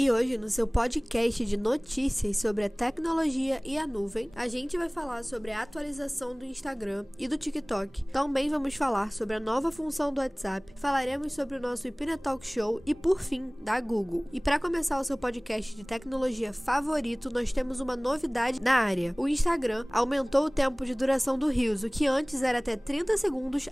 E hoje, no seu podcast de notícias sobre a tecnologia e a nuvem, a gente vai falar sobre a atualização do Instagram e do TikTok. Também vamos falar sobre a nova função do WhatsApp, falaremos sobre o nosso Ipina Talk Show e, por fim, da Google. E para começar o seu podcast de tecnologia favorito, nós temos uma novidade na área. O Instagram aumentou o tempo de duração do Reels, o que antes era até 30 segundos,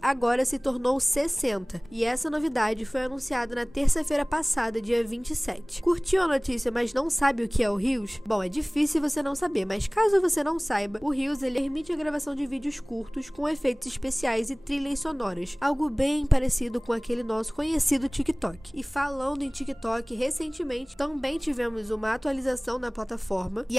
agora se tornou 60. E essa novidade foi anunciada na terça-feira passada, dia 27. Curtiu assistiu a notícia, mas não sabe o que é o Rios? Bom, é difícil você não saber, mas caso você não saiba, o Rios ele permite a gravação de vídeos curtos com efeitos especiais e trilhas sonoras, algo bem parecido com aquele nosso conhecido TikTok. E falando em TikTok, recentemente também tivemos uma atualização na plataforma e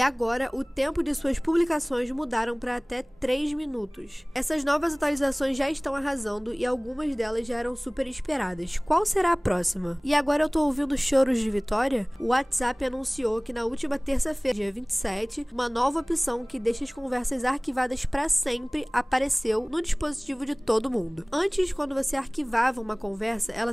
agora o tempo de suas publicações mudaram para até 3 minutos. Essas novas atualizações já estão arrasando e algumas delas já eram super esperadas. Qual será a próxima? E agora eu tô ouvindo choros de vitória? O WhatsApp anunciou que na última terça-feira, dia 27, uma nova opção que deixa as conversas arquivadas para sempre apareceu no dispositivo de todo mundo. Antes, quando você arquivava uma conversa, ela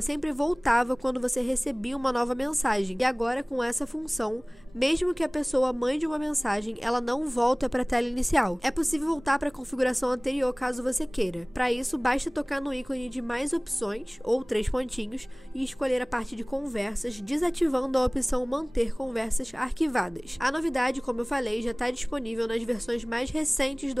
sempre voltava quando você recebia uma nova mensagem. E agora, com essa função, mesmo que a pessoa mande uma mensagem, ela não volta para a tela inicial. É possível voltar para a configuração anterior caso você queira. Para isso, basta tocar no ícone de mais opções ou três pontinhos e escolher a parte de conversas, desativando a opção manter conversas arquivadas. A novidade, como eu falei, já está disponível nas versões mais recentes do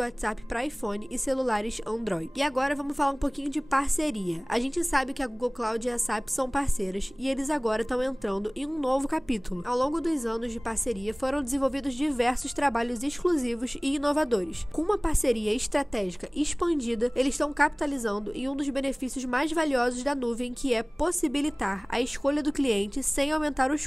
WhatsApp para iPhone e celulares Android. E agora vamos falar um pouquinho de parceria. A gente sabe que a Google Cloud e a SAP são parceiras e eles agora estão entrando em um novo capítulo. Ao longo dos anos de parceria foram desenvolvidos diversos trabalhos exclusivos e inovadores. Com uma parceria estratégica expandida, eles estão capitalizando em um dos benefícios mais valiosos da nuvem, que é possibilitar a escolha do cliente sem aumentar os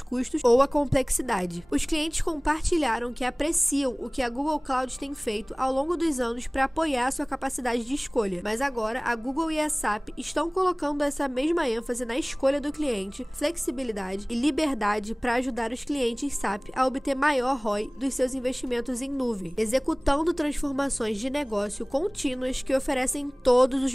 custos ou a complexidade. Os clientes compartilharam que apreciam o que a Google Cloud tem feito ao longo dos anos para apoiar sua capacidade de escolha, mas agora a Google e a SAP estão colocando essa mesma ênfase na escolha do cliente, flexibilidade e liberdade para ajudar os clientes SAP a obter maior ROI dos seus investimentos em nuvem, executando transformações de negócio contínuas que oferecem todos os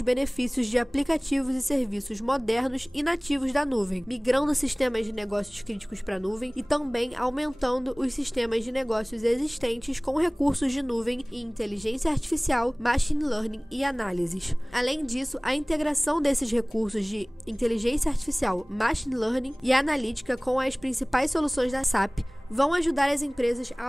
benefícios de aplicativos e serviços modernos e nativos da nuvem, migrando sistemas de negócios críticos para a nuvem nuvem e também aumentando os sistemas de negócios existentes com recursos de nuvem e inteligência artificial, machine learning e análises. Além disso, a integração desses recursos de inteligência artificial, machine learning e analítica com as principais soluções da SAP vão ajudar as empresas a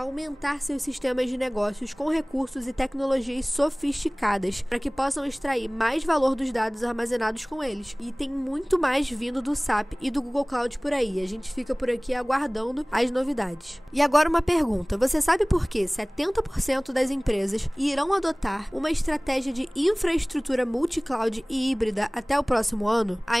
aumentar seus sistemas de negócios com recursos e tecnologias sofisticadas para que possam extrair mais valor dos dados armazenados com eles. E tem muito mais vindo do SAP e do Google Cloud por aí. A gente fica por aqui aguardando as novidades. E agora uma pergunta: você sabe por que 70% das empresas irão adotar uma estratégia de infraestrutura multi-cloud e híbrida até o próximo ano? A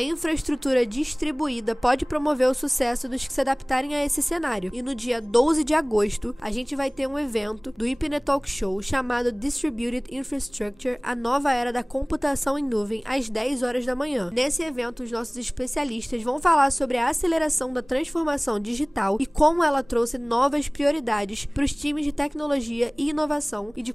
infraestrutura distribuída pode promover o sucesso dos que se adaptarem a esse cenário. E no dia dia 12 de agosto, a gente vai ter um evento do IPNET Talk Show chamado Distributed Infrastructure, a nova era da computação em nuvem, às 10 horas da manhã. Nesse evento, os nossos especialistas vão falar sobre a aceleração da transformação digital e como ela trouxe novas prioridades para os times de tecnologia e inovação e de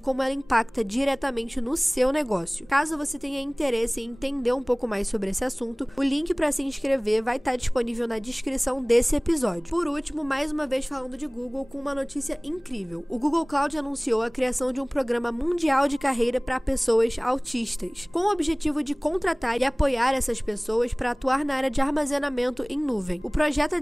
como ela impacta diretamente no seu negócio. Caso você tenha interesse em entender um pouco mais sobre esse assunto, o link para se inscrever vai estar disponível na descrição desse episódio. Por último, mais uma vez falando falando de Google com uma notícia incrível. O Google Cloud anunciou a criação de um programa mundial de carreira para pessoas autistas, com o objetivo de contratar e apoiar essas pessoas para atuar na área de armazenamento em nuvem. O projeto é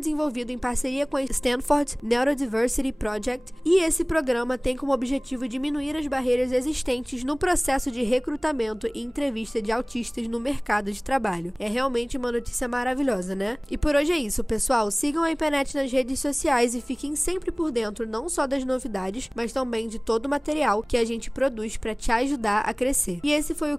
desenvolvido em parceria com a Stanford Neurodiversity Project e esse programa tem como objetivo diminuir as barreiras existentes no processo de recrutamento e entrevista de autistas no mercado de trabalho. É realmente uma notícia maravilhosa, né? E por hoje é isso, pessoal. Sigam a internet nas redes sociais e fiquem fiquem sempre por dentro não só das novidades, mas também de todo o material que a gente produz para te ajudar a crescer. E esse foi o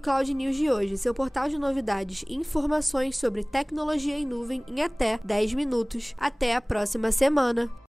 Cloud News de hoje, seu portal de novidades e informações sobre tecnologia em nuvem em até 10 minutos. Até a próxima semana!